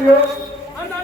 প্রিয়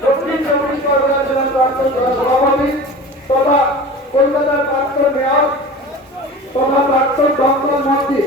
দক্ষিণ চব্বিশ পরগনা জেলার প্রাক্তন তথা কলকাতার প্রাক্তন মেয়র তথা প্রাক্তন দপ্তর মন্ত্রী।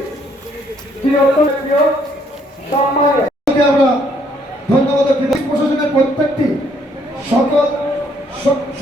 যিনি অত্যন্ত আমরা ধন্যবাদ প্রশাসনের প্রত্যেকটি সকল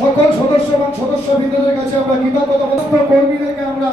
সকল সদস্য এবং সদস্য বৃন্দদের কাছে আমরা কৃতজ্ঞতা কর্মীদেরকে আমরা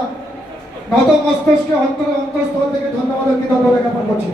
নত মস্তকে অন্তর, অন্তঃস্থল থেকে ধন্যবাদ কৃতজ্ঞতা জ্ঞাপন করছি।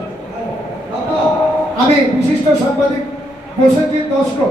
বিশিষ্ট সাংবাদিক প্রসেনজিৎ নস্কর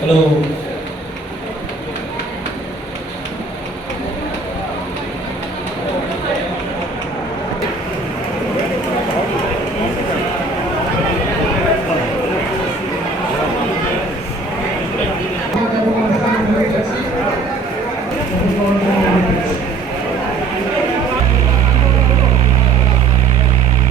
হ্যালো এসে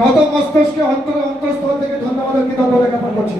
নত মস্তকে অন্তর অন্তঃস্থল থেকে ধন্যবাদ কৃতজ্ঞতা জ্ঞাপন করছি।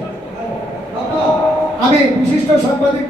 আমি বিশিষ্ট সাংবাদিক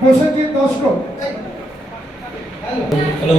প্রসেনজিৎ নস্কর হ্যালো